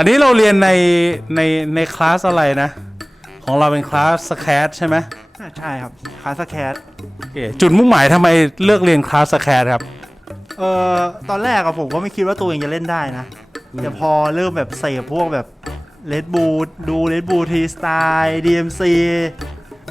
อันนี้เราเรียนในในในคลาสอะไรนะ ของเราเป็นคลาสสแคทใช่ไหมใช่ครับคลาสแคทโอเคจุดมุ่งหมายทำไมเลือกเรียนคลาสสแคทครับ เอ่อตอนแรกอะผมก็ไม่คิดว่าตัวเองจะเล่นได้นะ แต่พอเริ่มแบบเสพพวกแบบเลดบูดูเลดบูทีสไตล์ DMC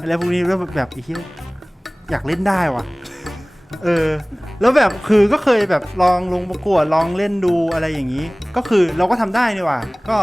อะไรพวกนี้เริ่มแบบอีกทียอยากเล่นได้ว่ะ เออ แล้วแบบคือก็เคยแบบลองลงประกวดลองเล่นดูอะไรอย่างนี้ ก็คือเราก็ทำได้นี่หว่า ก็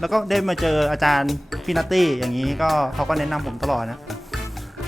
แล้วก็ได้มาเจออาจารย์พี่นัตตี้อย่างนี้ก็เขาก็แนะนำผมตลอดนะ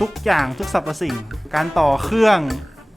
ทุกอย่างทุกสรรพสิ่ง การต่อเครื่อง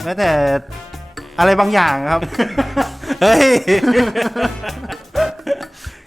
แม้แต่อะไรบางอย่างครับ เฮ้ย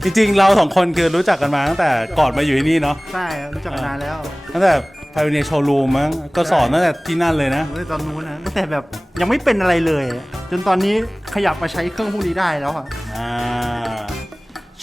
จริงๆ เราสองคนคือรู้จักกันมาตั้งแต่ก่อนมาอยู่ที่นี่เนาะ ใช่ครับรู้จักมานานแล้ว ตั้งแต่ พา i เนียโชว์รูมมั้งก็สอนตั้งแต่ที่นั่นเลยนะ ตั้งแต่ตอนนู้นนะตั้งแต่แบบยังไม่เป็นอะไรเลย จนตอนนี้ขยับมาใช้เครื่องพวกนี้ได้แล้วอะอ่า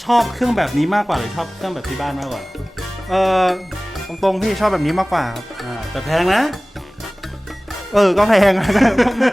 ชอบเครื่องแบบนี้มากกว่าหรือชอบเครื่องแบบที่บ้านมากกว่าเออตรงๆพี่ชอบแบบนี้มากกว่าครับ อ่าแต่แพงนะ เออ ก็แพงอะ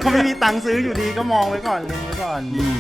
ก็ไม่มีตังค์ซื้ออยู่ดีก็มองไว้ก่อนเล็งไว้ก่อนอืม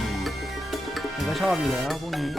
ผมก็ชอบอยู่แล้วพวกนี้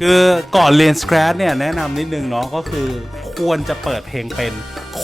คือก่อนเรียนสคร t เนี่ยแนะนำนิดนึงเนาะก็คือควรจะเปิดเพลงเป็น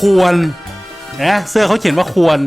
ควรนะเสื้อเขาเขียนว่าควร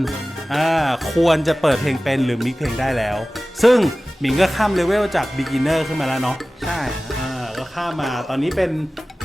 อ่าควรจะเปิดเพลงเป็นหรือมิกเพลงได้แล้ว ซึ่งหมิงก็ข้ามเลเวลจาก beginner ขึ้นมาแล้วเนาะใช่ครับอ่าก็ข้ามมาตอนนี้เป็น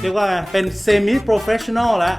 เรียกว่าเป็น semi professional แล้ว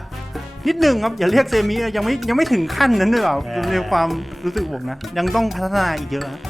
นิดนึงครับ อย่าเรียกเซมิยังไม่ยังไม่ถึงขั้นนั้นเลยเปล่าเออ ในความรู้สึกผมนะ ยังต้องพัฒนาอีกเยอะนะ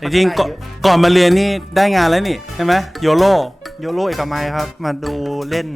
จริงๆก่อนก่อนมาเรียนนี่ได้งานแล้วนี่ใช่ไหมโยโ o โยโรเอกมัยครับ มาดูเล่น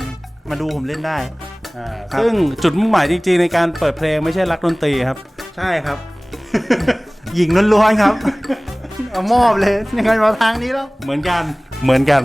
มาดูผมเล่นได้ อ่าครับ ซึ่งจุดมุ่งหมายจริงๆในการเปิดเพลงไม่ใช่รักดนตรีครับ ใช่ครับ หญิงล้วนๆครับ เอามอบเลยยังไงมาทางนี้แล้ว เหมือนกัน เหมือนกัน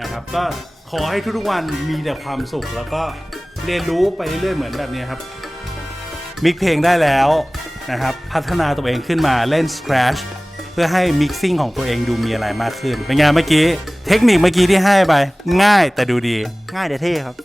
นะครับ ก็ขอให้ทุกๆวันมีแต่ความสุข แล้วก็เรียนรู้ไปเรื่อยๆเหมือนแบบนี้ครับ มิกเพลงได้แล้วนะครับ พัฒนาตัวเองขึ้นมาเล่น Scratch เพื่อให้มิกซิ่งของตัวเองดูมีอะไรมากขึ้น เป็นไงเมื่อกี้เทคนิคเมื่อกี้ที่ให้ไป ง่ายแต่ดูดีง่ายแต่เท่ครับ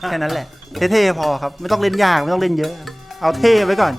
แค่นั้นแหละ เท่ๆพอครับ ไม่ต้องเล่นยาก ไม่ต้องเล่นเยอะ เอาเท่ไว้ก่อน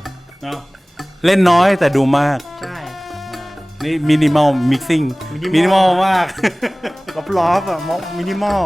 เนอะเล่นน้อยแต่ดูมาก ใช่ นี่มินิมอลมิกซิ่ง Minimal มินิมอลมาก รอบๆอะมอมินิมอล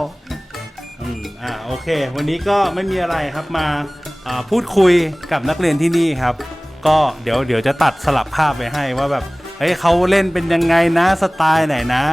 อืมอ่าโอเค วันนี้ก็ไม่มีอะไรครับมาอ่าพูดคุยกับนักเรียนที่นี่ครับ ก็เดี๋ยวเดี๋ยวจะตัดสลับภาพไปให้ว่าแบบ เฮ้ยเขาเล่นเป็นยังไงนะสไตล์ไหนนะ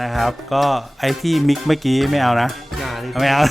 นะครับ ก็ไอที่มิกเมื่อกี้ไม่เอานะอย่าเลยไม่เอา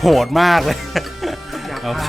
โหดมากเลยอย่าโอเค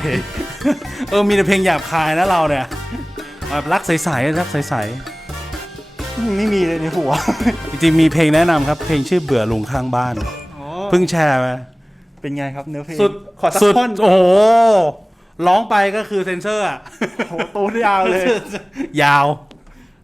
พาเออมีแต่เพลงหยาบคายนะเราเนี่ยแบบรักใสๆรักใสไม่มีเลยในหัวๆจริงๆมีเพลงแนะนำครับ เพลงชื่อเบื่อลุงข้างบ้านเพิ่งแชร์มาเป็นไงครับเนื้อเพลงสุดขอสักสุดท่อนโอ้โหร้องไปก็คือเซนเซอร์อะโอ้โหตูดยาวเลย ยาว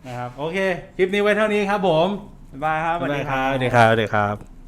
นะครับ โอเค คลิปนี้ไว้เท่านี้ครับผม บ๊ายบายครับสวัสดีครับ สวัสดีครับสวัสดีครับ